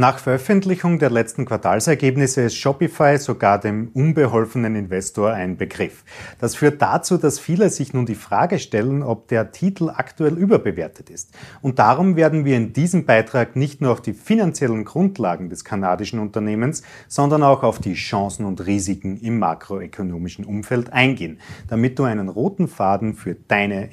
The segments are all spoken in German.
Nach Veröffentlichung der letzten Quartalsergebnisse ist Shopify sogar dem unbeholfenen Investor ein Begriff. Das führt dazu, dass viele sich nun die Frage stellen, ob der Titel aktuell überbewertet ist. Und darum werden wir in diesem Beitrag nicht nur auf die finanziellen Grundlagen des kanadischen Unternehmens, sondern auch auf die Chancen und Risiken im makroökonomischen Umfeld eingehen, damit du einen roten Faden für deine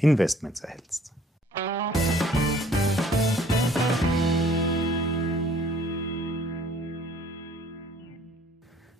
Investments erhältst.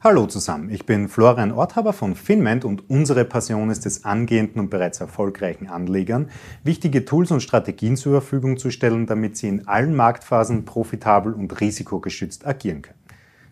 Hallo zusammen, ich bin Florian Orthaber von Finment und unsere Passion ist es, angehenden und bereits erfolgreichen Anlegern wichtige Tools und Strategien zur Verfügung zu stellen, damit sie in allen Marktphasen profitabel und risikogeschützt agieren können.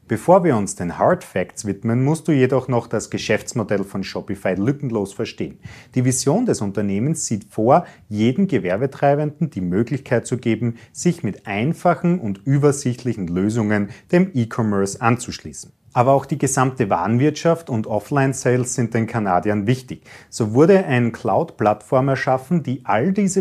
Bevor wir uns den Hard Facts widmen, musst du jedoch noch das Geschäftsmodell von Shopify lückenlos verstehen. Die Vision des Unternehmens sieht vor, jedem Gewerbetreibenden die Möglichkeit zu geben, sich mit einfachen und übersichtlichen Lösungen dem E-Commerce anzuschließen. Aber auch die gesamte Warenwirtschaft und Offline-Sales sind den Kanadiern wichtig. So wurde eine Cloud-Plattform erschaffen, die all diese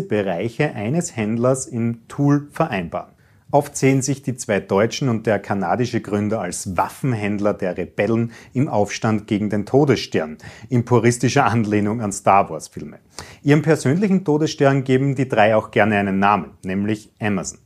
Bereiche eines Händlers im Tool vereinbaren. Oft sehen sich die zwei Deutschen und der kanadische Gründer als Waffenhändler der Rebellen im Aufstand gegen den Todesstern, in puristischer Anlehnung an Star Wars-Filme. Ihrem persönlichen Todesstern geben die drei auch gerne einen Namen, nämlich Amazon.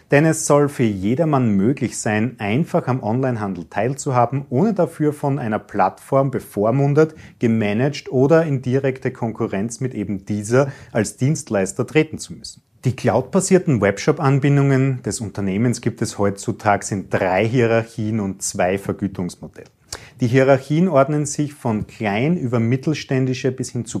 Denn es soll für jedermann möglich sein, einfach am Onlinehandel teilzuhaben, ohne dafür von einer Plattform bevormundet, gemanagt oder in direkte Konkurrenz mit eben dieser als Dienstleister treten zu müssen. Die cloud-basierten Webshop-Anbindungen des Unternehmens gibt es heutzutage in drei Hierarchien und zwei Vergütungsmodellen. Die Hierarchien ordnen sich von klein über mittelständische bis hin zu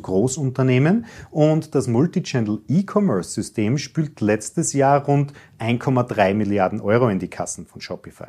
Großunternehmen und das Multichannel E-Commerce-System spült letztes Jahr rund 1,3 Milliarden Euro in die Kassen von Shopify.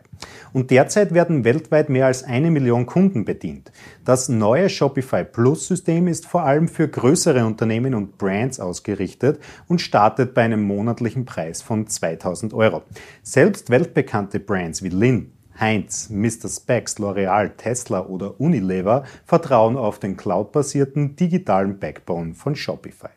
Und derzeit werden weltweit mehr als eine Million Kunden bedient. Das neue Shopify Plus-System ist vor allem für größere Unternehmen und Brands ausgerichtet und startet bei einem monatlichen Preis von 2000 Euro. Selbst weltbekannte Brands wie Lin, Heinz, Mr. Spex, L'Oreal, Tesla oder Unilever vertrauen auf den cloudbasierten digitalen Backbone von Shopify.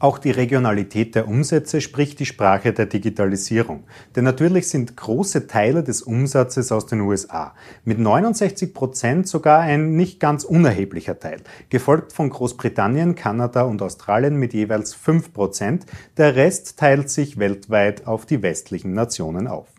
Auch die Regionalität der Umsätze spricht die Sprache der Digitalisierung. Denn natürlich sind große Teile des Umsatzes aus den USA. Mit 69 Prozent sogar ein nicht ganz unerheblicher Teil. Gefolgt von Großbritannien, Kanada und Australien mit jeweils 5 Prozent. Der Rest teilt sich weltweit auf die westlichen Nationen auf.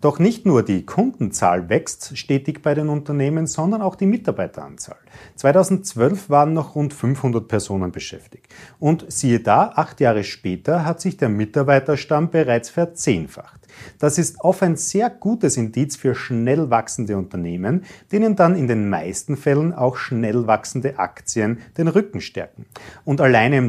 Doch nicht nur die Kundenzahl wächst stetig bei den Unternehmen, sondern auch die Mitarbeiteranzahl. 2012 waren noch rund 500 Personen beschäftigt. Und siehe da, acht Jahre später hat sich der Mitarbeiterstamm bereits verzehnfacht. Das ist oft ein sehr gutes Indiz für schnell wachsende Unternehmen, denen dann in den meisten Fällen auch schnell wachsende Aktien den Rücken stärken. Und alleine im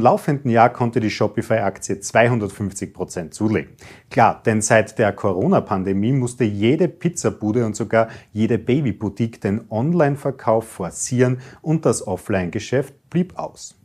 laufenden Jahr konnte die Shopify-Aktie 250 Prozent zulegen. Klar, denn seit der Corona-Pandemie musste jede Pizzabude und sogar jede Babyboutique den Online-Verkauf forcieren und das Offline-Geschäft blieb aus.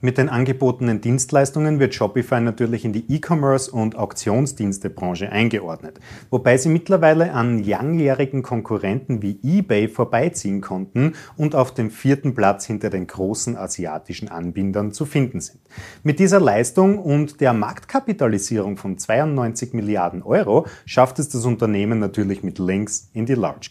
Mit den angebotenen Dienstleistungen wird Shopify natürlich in die E-Commerce- und Auktionsdienstebranche eingeordnet, wobei sie mittlerweile an langjährigen Konkurrenten wie eBay vorbeiziehen konnten und auf dem vierten Platz hinter den großen asiatischen Anbindern zu finden sind. Mit dieser Leistung und der Marktkapitalisierung von 92 Milliarden Euro schafft es das Unternehmen natürlich mit Links in die Large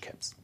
Caps.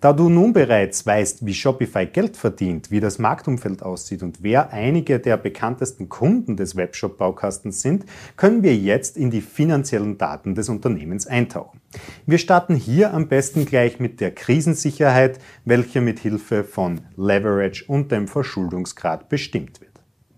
Da du nun bereits weißt, wie Shopify Geld verdient, wie das Marktumfeld aussieht und wer einige der bekanntesten Kunden des Webshop-Baukastens sind, können wir jetzt in die finanziellen Daten des Unternehmens eintauchen. Wir starten hier am besten gleich mit der Krisensicherheit, welche mit Hilfe von Leverage und dem Verschuldungsgrad bestimmt wird.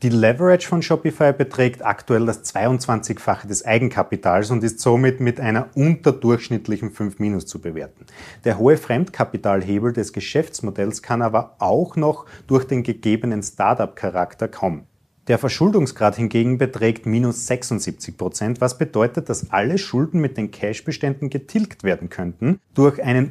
Die Leverage von Shopify beträgt aktuell das 22-fache des Eigenkapitals und ist somit mit einer unterdurchschnittlichen 5 Minus zu bewerten. Der hohe Fremdkapitalhebel des Geschäftsmodells kann aber auch noch durch den gegebenen Startup-Charakter kommen. Der Verschuldungsgrad hingegen beträgt minus 76 Prozent, was bedeutet, dass alle Schulden mit den Cashbeständen getilgt werden könnten. Durch einen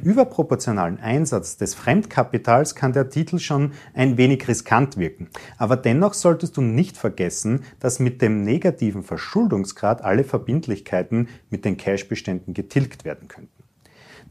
überproportionalen Einsatz des Fremdkapitals kann der Titel schon ein wenig riskant wirken. Aber dennoch solltest du nicht vergessen, dass mit dem negativen Verschuldungsgrad alle Verbindlichkeiten mit den Cashbeständen getilgt werden könnten.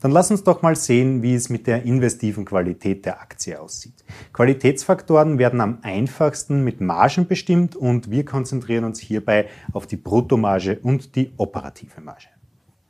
Dann lass uns doch mal sehen, wie es mit der investiven Qualität der Aktie aussieht. Qualitätsfaktoren werden am einfachsten mit Margen bestimmt und wir konzentrieren uns hierbei auf die Bruttomarge und die operative Marge.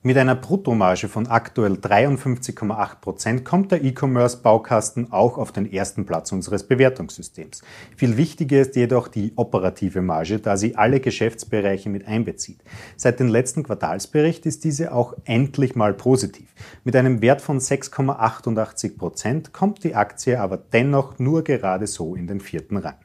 Mit einer Bruttomarge von aktuell 53,8 Prozent kommt der E-Commerce-Baukasten auch auf den ersten Platz unseres Bewertungssystems. Viel wichtiger ist jedoch die operative Marge, da sie alle Geschäftsbereiche mit einbezieht. Seit dem letzten Quartalsbericht ist diese auch endlich mal positiv. Mit einem Wert von 6,88 Prozent kommt die Aktie aber dennoch nur gerade so in den vierten Rang.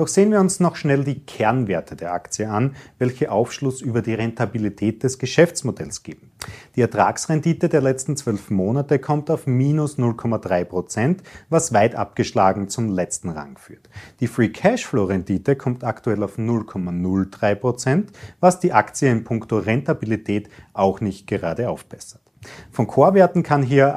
Doch sehen wir uns noch schnell die Kernwerte der Aktie an, welche Aufschluss über die Rentabilität des Geschäftsmodells geben. Die Ertragsrendite der letzten zwölf Monate kommt auf minus 0,3 Prozent, was weit abgeschlagen zum letzten Rang führt. Die Free Cashflow Rendite kommt aktuell auf 0,03 Prozent, was die Aktie in puncto Rentabilität auch nicht gerade aufbessert. Von Chorwerten kann hier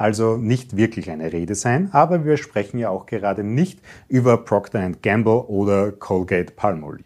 also nicht wirklich eine Rede sein, aber wir sprechen ja auch gerade nicht über Procter Gamble oder Colgate Palmolive.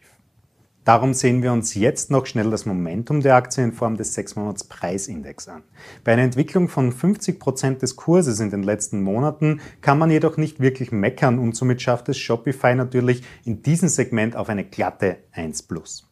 Darum sehen wir uns jetzt noch schnell das Momentum der Aktie in Form des 6 Monats Preisindex an. Bei einer Entwicklung von 50 Prozent des Kurses in den letzten Monaten kann man jedoch nicht wirklich meckern und somit schafft es Shopify natürlich in diesem Segment auf eine glatte 1 plus.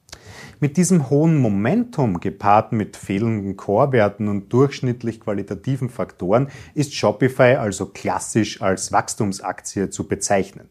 Mit diesem hohen Momentum gepaart mit fehlenden Core-Werten und durchschnittlich qualitativen Faktoren ist Shopify also klassisch als Wachstumsaktie zu bezeichnen.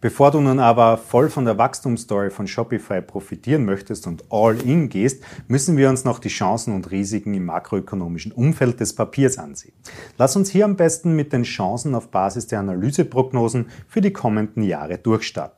Bevor du nun aber voll von der Wachstumsstory von Shopify profitieren möchtest und all in gehst, müssen wir uns noch die Chancen und Risiken im makroökonomischen Umfeld des Papiers ansehen. Lass uns hier am besten mit den Chancen auf Basis der Analyseprognosen für die kommenden Jahre durchstarten.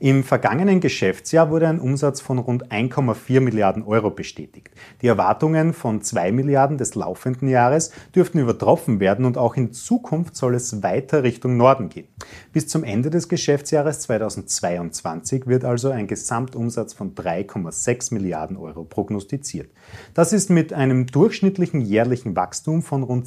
Im vergangenen Geschäftsjahr wurde ein Umsatz von rund 1,4 Milliarden Euro bestätigt. Die Erwartungen von 2 Milliarden des laufenden Jahres dürften übertroffen werden und auch in Zukunft soll es weiter Richtung Norden gehen. Bis zum Ende des Geschäftsjahres 2022 wird also ein Gesamtumsatz von 3,6 Milliarden Euro prognostiziert. Das ist mit einem durchschnittlichen jährlichen Wachstum von rund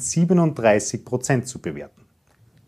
37 Prozent zu bewerten.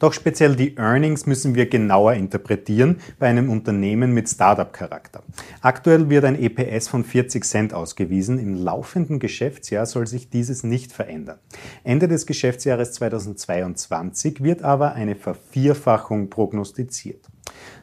Doch speziell die Earnings müssen wir genauer interpretieren bei einem Unternehmen mit Startup-Charakter. Aktuell wird ein EPS von 40 Cent ausgewiesen. Im laufenden Geschäftsjahr soll sich dieses nicht verändern. Ende des Geschäftsjahres 2022 wird aber eine Vervierfachung prognostiziert.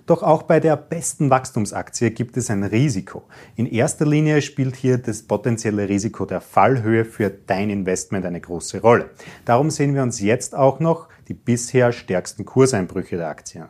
Doch auch bei der besten Wachstumsaktie gibt es ein Risiko. In erster Linie spielt hier das potenzielle Risiko der Fallhöhe für dein Investment eine große Rolle. Darum sehen wir uns jetzt auch noch die bisher stärksten Kurseinbrüche der Aktien.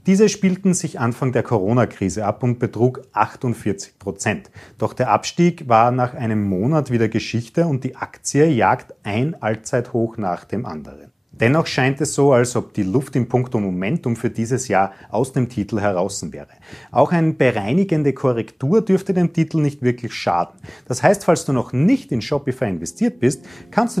Diese spielten sich Anfang der Corona-Krise ab und betrug 48 Prozent. Doch der Abstieg war nach einem Monat wieder Geschichte und die Aktie jagt ein Allzeithoch nach dem anderen. Dennoch scheint es so, als ob die Luft im puncto Momentum für dieses Jahr aus dem Titel heraus wäre. Auch eine bereinigende Korrektur dürfte dem Titel nicht wirklich schaden. Das heißt, falls du noch nicht in Shopify investiert bist, kannst du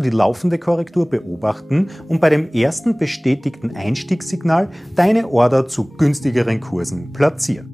die laufende Korrektur beobachten und bei dem ersten bestätigten Einstiegssignal deine Order zu günstigeren Kursen platzieren.